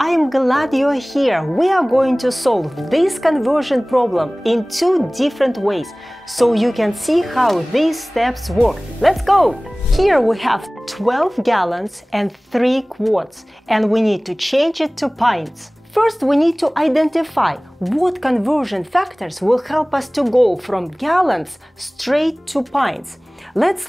I'm glad you're here. We are going to solve this conversion problem in two different ways so you can see how these steps work. Let's go! Here we have 12 gallons and 3 quarts and we need to change it to pints. First, we need to identify what conversion factors will help us to go from gallons straight to pints. Let's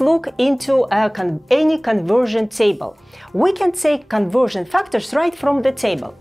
look into uh, con any conversion table. We can take conversion factors right from the table.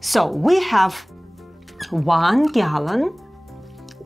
So we have one gallon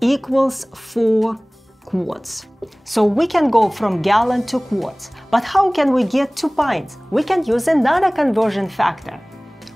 equals four quarts. So we can go from gallon to quarts. But how can we get to pints? We can use another conversion factor.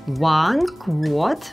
One quart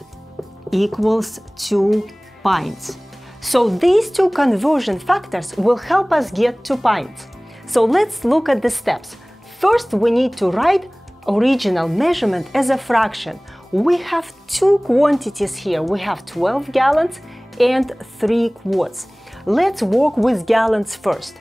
equals two pints. So these two conversion factors will help us get to pints. So let's look at the steps. First, we need to write original measurement as a fraction. We have two quantities here. We have 12 gallons and 3 quarts. Let's work with gallons first.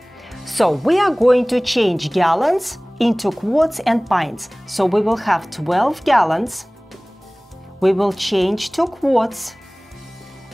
So we are going to change gallons into quarts and pints. So we will have 12 gallons. We will change to quarts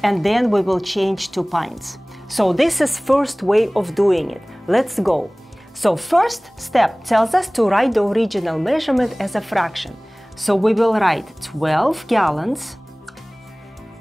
and then we will change to pints. So this is first way of doing it. Let's go. So first step tells us to write the original measurement as a fraction. So we will write 12 gallons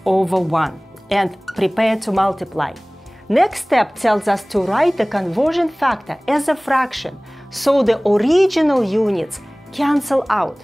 over 1 and prepare to multiply. Next step tells us to write the conversion factor as a fraction, so the original units cancel out.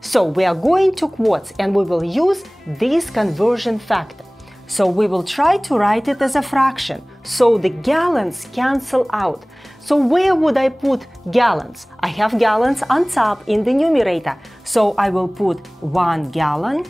So we are going to quarts and we will use this conversion factor. So we will try to write it as a fraction, so the gallons cancel out. So where would I put gallons? I have gallons on top in the numerator, so I will put 1 gallon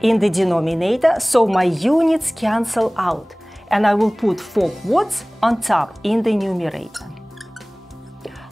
in the denominator, so my units cancel out. And I will put 4 quarts on top in the numerator.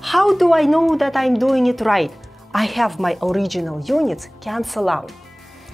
How do I know that I'm doing it right? I have my original units cancel out.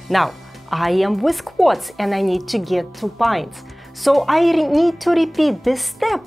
Now, I am with quarts and I need to get to pints. So I need to repeat this step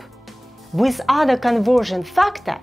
with other conversion factor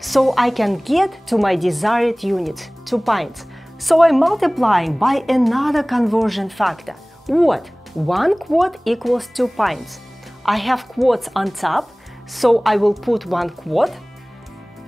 so I can get to my desired unit, to pints. So I'm multiplying by another conversion factor. What? 1 quart equals 2 pints. I have quarts on top, so I will put 1 quart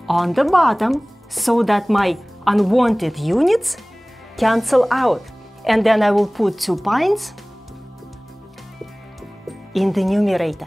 on the bottom so that my unwanted units cancel out and then I will put 2 pints in the numerator.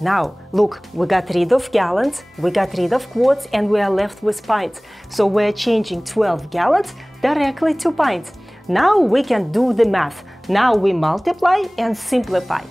Now, look, we got rid of gallons, we got rid of quarts, and we are left with pints. So we're changing 12 gallons directly to pints. Now we can do the math. Now we multiply and simplify.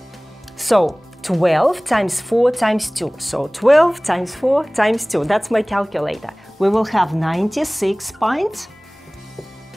So 12 times 4 times 2. So 12 times 4 times 2. That's my calculator. We will have 96 pints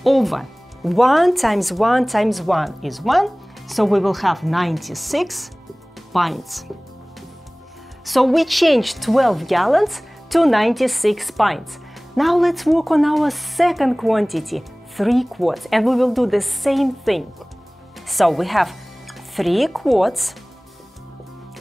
over 1 times 1 times 1 is 1, so we will have 96 pints. So we changed 12 gallons to 96 pints. Now let's work on our second quantity, 3 quarts, and we will do the same thing. So we have 3 quarts,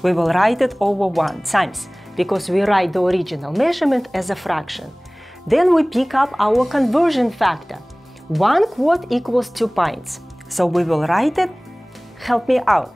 we will write it over 1 times, because we write the original measurement as a fraction. Then we pick up our conversion factor, 1 quart equals 2 pints. So we will write it. Help me out.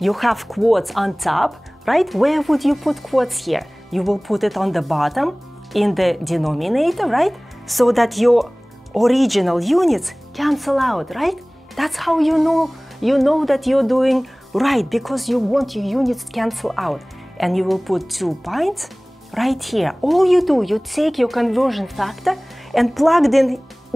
You have quarts on top, right? Where would you put quarts here? You will put it on the bottom in the denominator, right? So that your original units cancel out, right? That's how you know you know that you're doing right because you want your units to cancel out. And you will put 2 pints right here. All you do, you take your conversion factor and plug in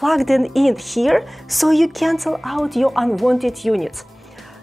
plugged in here so you cancel out your unwanted units.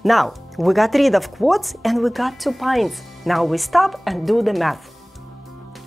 Now, we got rid of quarts and we got two pints. Now we stop and do the math.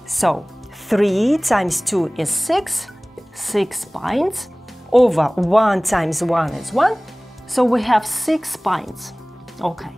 So, 3 times 2 is 6, 6 pints, over 1 times 1 is 1, so we have 6 pints. Okay,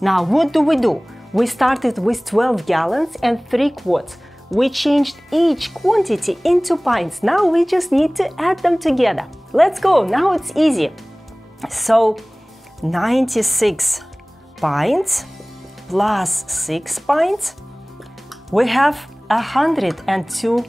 now what do we do? We started with 12 gallons and 3 quarts we changed each quantity into pints. Now we just need to add them together. Let's go, now it's easy. So 96 pints plus 6 pints, we have 102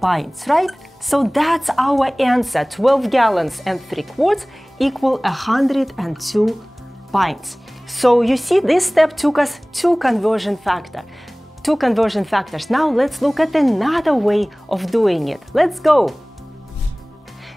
pints, right? So that's our answer, 12 gallons and 3 quarts equal 102 pints. So you see this step took us two conversion factor. Two conversion factors. Now let's look at another way of doing it. Let's go.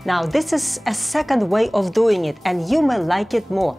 Now this is a second way of doing it and you may like it more.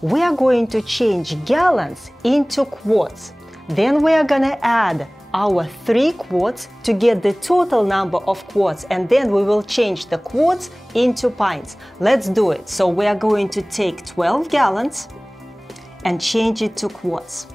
We are going to change gallons into quarts. Then we are gonna add our three quarts to get the total number of quarts and then we will change the quarts into pints. Let's do it. So we are going to take 12 gallons and change it to quarts.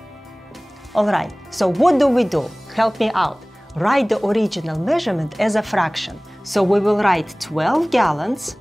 Alright, so what do we do? Help me out. Write the original measurement as a fraction. So we will write 12 gallons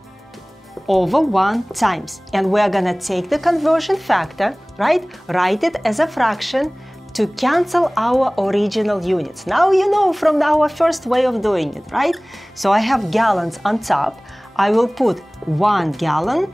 over 1 times. And we're gonna take the conversion factor, right? Write it as a fraction to cancel our original units. Now you know from our first way of doing it, right? So I have gallons on top. I will put 1 gallon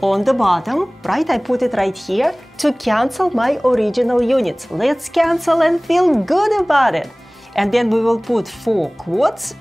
on the bottom, right? I put it right here to cancel my original units. Let's cancel and feel good about it. And then we will put 4 quarts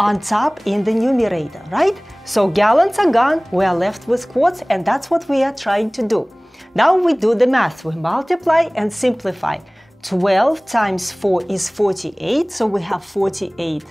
on top in the numerator, right? So gallons are gone, we are left with quarts and that's what we are trying to do. Now we do the math. We multiply and simplify. 12 times 4 is 48, so we have 48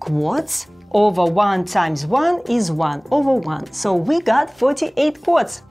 quarts. Over 1 times 1 is 1 over 1. So we got 48 quarts.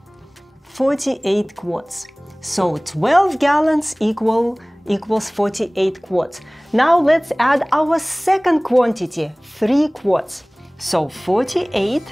48 quarts. So 12 gallons equal equals 48 quarts. Now let's add our second quantity, 3 quarts. So 48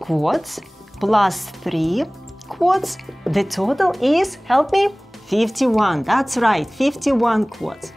quarts plus 3 quarts. The total is, help me, 51. That's right, 51 quarts.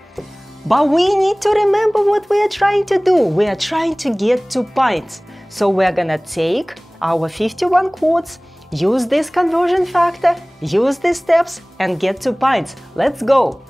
But we need to remember what we are trying to do. We are trying to get to pints. So we're gonna take our 51 quarts, use this conversion factor, use these steps, and get to pints. Let's go.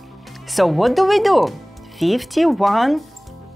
So what do we do? 51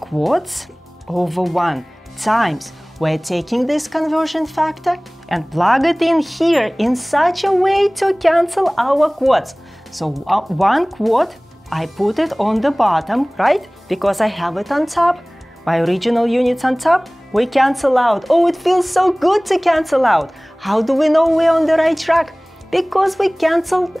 quarts over 1 times. We're taking this conversion factor and plug it in here in such a way to cancel our quarts. So uh, one quart, I put it on the bottom, right? Because I have it on top. My original units on top, we cancel out. Oh, it feels so good to cancel out. How do we know we're on the right track? Because we canceled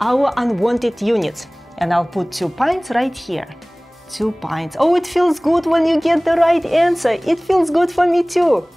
our unwanted units. And I'll put two pints right here. Two pints. Oh, it feels good when you get the right answer. It feels good for me too.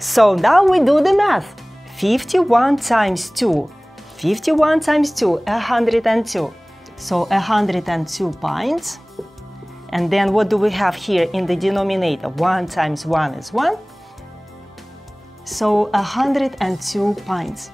So now we do the math. 51 times 2. 51 times 2, 102. So 102 pints. And then what do we have here in the denominator? 1 times 1 is 1. So 102 pints.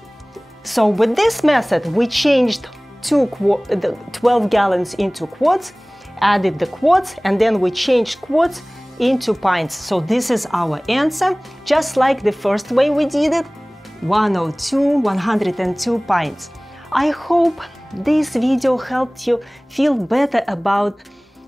So with this method, we changed two 12 gallons into quarts, added the quarts, and then we changed quarts into pints. So this is our answer, just like the first way we did it, 102, 102 pints. I hope this video helped you feel better about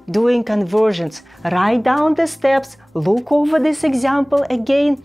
doing conversions. Write down the steps, look over this example again.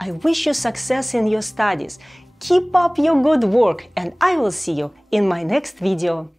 I wish you success in your studies. Keep up your good work and I will see you in my next video.